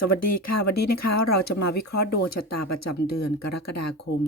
สวัสดีค่ะ วันนี้นะคะเราจะมาวิเคราะห์ดวงชะตาประจำเดือนกรกฎาคม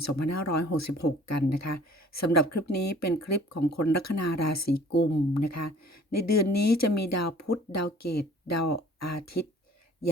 2566 กันนะคะสำหรับคลิปนี้เป็นคลิปของคนลัคนาราศีกุมนะคะ ในเดือนนี้จะมีดาวพุธดาวเกตดาวอาทิตย์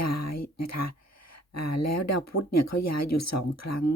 ย้ายนะคะแล้วดาวพุธเนี่ยเขาย้ายอยู่สองครั้ง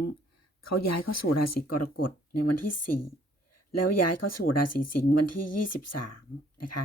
เขาย้ายเข้าสู่ราศีกรกฎในวันที่ 4 แล้วย้ายเข้าสู่ราศีสิงห์วันที่ 23 นะคะ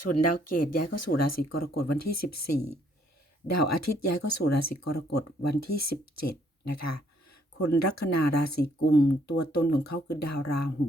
ส่วนดาวเกตย้ายเข้าสู่ราศีกรกฎวันที่ 14 ดาวอาทิตย์ย้ายเข้าสู่ราศีกรกฎวันที่ 17 นะคะ คนลัคนาราศีกุม ตัวตนของเขาคือดาวราหู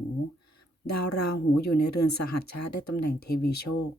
ดาวราหูอยู่ในเรือนสหัชชาได้ตำแหน่งเทวีโชค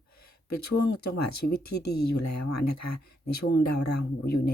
เป็นช่วงจังหวะชีวิตที่ดีอยู่แล้วนะคะ ในช่วงดาวราหูอยู่ใน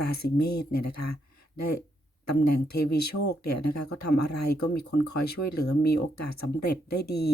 ราศีเมษเนี่ยนะคะ ได้ตำแหน่งเทวีโชคเนี่ยนะคะก็ทำอะไรก็มีคนคอยช่วยเหลือมีโอกาสสำเร็จได้ดี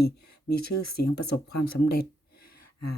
มีชื่อเสียงประสบความสำเร็จ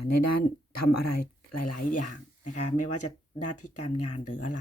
ในด้านทำอะไรหลาย ๆ อย่าง นะคะไม่ว่าจะหน้าที่การงานหรืออะไร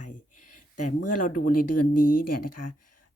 แต่เมื่อเราดูในเดือนนี้เนี่ยนะคะ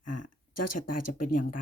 อ่าเจ้าชะตาจะเป็นอย่างไร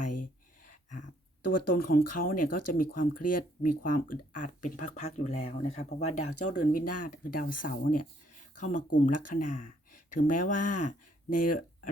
ตัวตนของเขาเนี่ยก็จะมีความเครียดมีความอึดอัดเป็นพักๆอยู่แล้วนะคะเพราะว่าดาวเจ้าเรือนวินาศคือดาวเสาร์เนี่ยเข้ามากลุ่มลัคนา ถึงแม้ว่าใน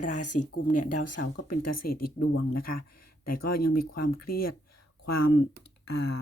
ราศีกุมเนี่ยดาวเสาร์ก็เป็นเกษตรอีกดวงนะคะ แต่ก็ยังมีความเครียดความ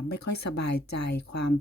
ไม่ค่อยสบายใจความ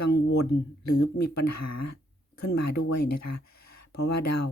กังวลหรือมีปัญหา ขึ้นมาด้วยนะคะ เพราะว่าดาว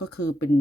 ก็คือเป็น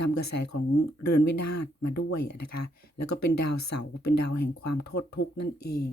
นำกระแสของเรือนวินาศมาด้วยนะคะ แล้วก็เป็นดาวเสาเป็นดาวแห่งความโทษทุกข์นั่นเอง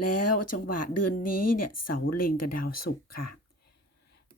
แล้วจังหวะเดือนนี้เนี่ยเสาเล็งกับดาวศุกร์ค่ะ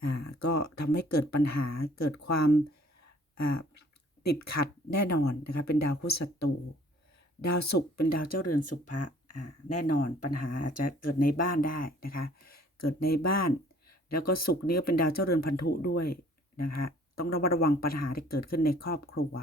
อ่าก็ทำให้เกิดปัญหาเกิดความอ่าติดขัดแน่นอนนะคะเป็นดาวคู่ศัตรูดาวศุกร์เป็นดาวเจ้าเรือนสุภะอ่าแน่นอนปัญหาอาจจะเกิดในบ้านได้นะคะ เกิดในบ้าน แล้วก็ศุกร์นี้เป็นดาวเจ้าเรือนพันธุด้วยนะคะ ต้องระมัดระวังปัญหาที่เกิดขึ้นในครอบครัว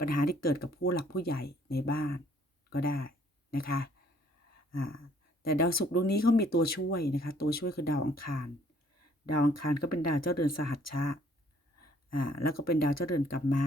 ปัญหาที่เกิดกับผู้หลักผู้ใหญ่ในบ้านก็ได้นะคะแต่ดาวศุกร์ดวงนี้เขามีตัวช่วยนะคะ ตัวช่วยคือดาวอังคาร ดาวอังคารก็เป็นดาวเจ้าเรือนสหัชชะแล้วก็เป็นดาวเจ้าเรือนกัมมะ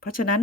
เพราะฉะนั้น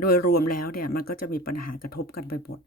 โดยรวมแล้วเนี่ยมันก็จะมีปัญหากระทบกันไปหมด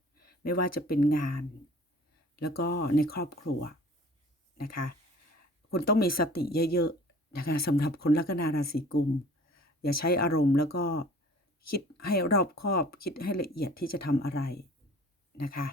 ไม่ว่าจะเป็นงาน แล้วก็ในครอบครัว นะคะ คุณต้องมีสติเยอะๆนะคะสำหรับคนลัคนาราศีกุม อย่าใช้อารมณ์แล้วก็คิดให้รอบคอบ คิดให้ละเอียดที่จะทำอะไรนะคะ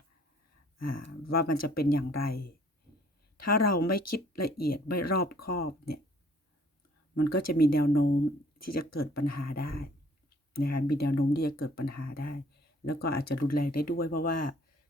ว่ามันจะเป็นอย่างไร ถ้าเราไม่คิดละเอียดไม่รอบคอบเนี่ยมันก็จะมีแนวโน้มที่จะเกิดปัญหาได้นะคะมีแนวโน้มที่จะเกิดปัญหาได้ แล้วก็อาจจะรุนแรงได้ด้วยเพราะว่า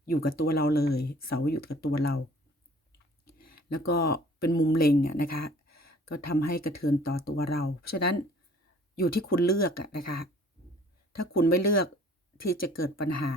อยู่กับตัวเราเลย เสาอยู่กับตัวเรา แล้วก็เป็นมุมเล็งอะนะคะ ก็ทำให้กระเทือนต่อตัวเรา เพราะฉะนั้นอยู่ที่คุณเลือกอะนะคะ ถ้าคุณไม่เลือกที่จะเกิดปัญหา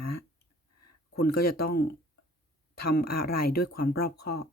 คุณก็จะต้องทำอะไรด้วยความรอบคอบ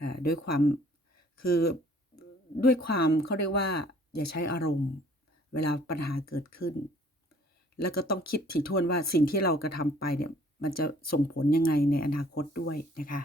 อด้วยความคือด้วยความเขาเรียกว่า อย่าใช้อารมณ์ เวลาปัญหาเกิดขึ้น แล้วก็ต้องคิดถี่ถ้วนว่าสิ่งที่เรากระทำไปเนี่ย มันจะส่งผลยังไงในอนาคตด้วยนะคะ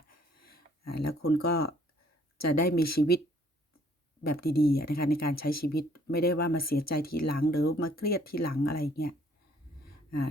แล้วคุณก็จะได้มีชีวิตแบบดีๆนะคะในการใช้ชีวิตไม่ได้ว่ามาเสียใจทีหลังหรือมาเครียดทีหลังอะไรเงี้ย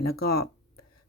แล้วก็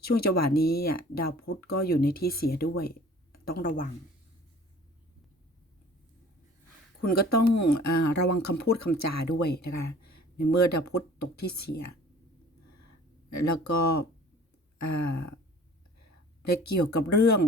ช่วงจังหวะนี้ดาวพุธก็อยู่ในที่เสียด้วยต้องระวัง คุณก็ต้องอระวังคำพูดคำจาด้วยนะคะในเมื่อดาวพุธตกที่เสีย แล้วก็ในเกี่ยวกับเรื่อง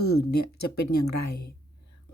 อื่นเนี่ยจะเป็นอย่างไร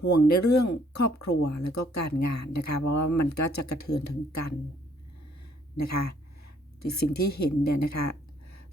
ห่วงในเรื่องครอบครัวแล้วก็การงานนะคะ เพราะว่ามันก็จะกระเทือนถึงกันนะคะสิ่งที่เห็นเนี่ยนะคะ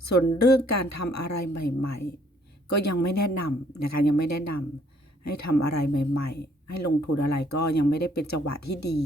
ส่วนเรื่องการทำอะไรใหม่ ๆ ก็ยังไม่แนะนำนะคะยังไม่แนะนำให้ทำอะไรใหม่ ๆ ให้ลงทุนอะไรก็ยังไม่ได้เป็นจังหวะที่ดี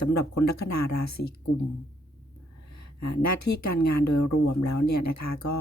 สำหรับคนลัคนาราศีกุมหน้าที่การงานโดยรวมแล้วเนี่ยนะคะก็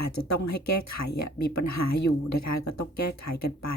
อาจจะต้องให้แก้ไขมีปัญหาอยู่นะคะก็ต้องแก้ไขกันไป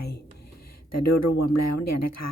แต่โดยรวมแล้วเนี่ยนะคะ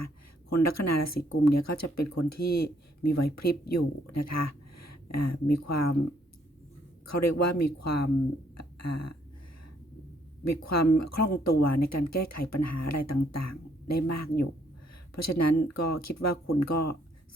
คนลัคนาราศีกุมเนี่ยเขาจะเป็นคนที่มีไหวพริบอยู่นะคะมีความเขาเรียกว่ามีความมีความคล่องตัวในการแก้ไขปัญหาอะไรต่างๆ ได้มากอยู่ เพราะฉะนั้นก็คิดว่าคุณก็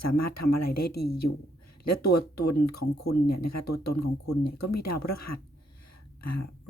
สามารถทำอะไรได้ดีอยู่ แล้วตัวตนของคุณเนี่ยนะคะตัวตนของคุณเนี่ยก็มีดาวพฤหัส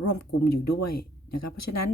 ร่วมกลุ่มอยู่ด้วยนะคะเพราะฉะนั้น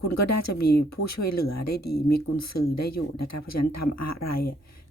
คุณก็น่าจะมีผู้ช่วยเหลือได้ดี มีกุญสือได้อยู่นะคะเพราะฉะนั้นทำอะไร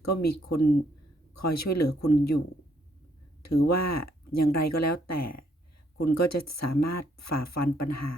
ก็มีคนคอยช่วยเหลือคุณอยู่ ถือว่าอย่างไรก็แล้วแต่ คุณก็จะสามารถฝ่าฟันปัญหา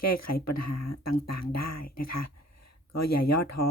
แก้ไขปัญหาต่างๆได้นะคะ ก็อย่าย่อท้อ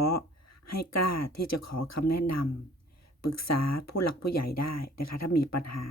ให้กล้าที่จะขอคำแนะนำปรึกษาผู้หลักผู้ใหญ่ได้นะคะ ถ้ามีปัญหา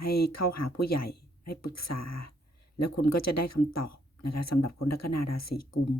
ให้เข้าหาผู้ใหญ่ให้ปรึกษา แล้วคุณก็จะได้คำตอบนะคะสำหรับคนลัคนาราศีกุม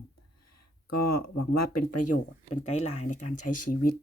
ก็หวังว่าเป็นประโยชน์เป็นไกด์ไลน์ในการใช้ชีวิต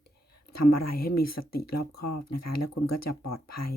ทำอะไรให้มีสติรอบคอบนะคะ แล้วคุณก็จะปลอดภัย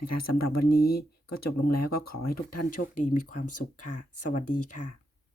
นะคะสำหรับวันนี้ก็จบลงแล้วก็ขอให้ทุกท่านโชคดีมีความสุขค่ะ สวัสดีค่ะ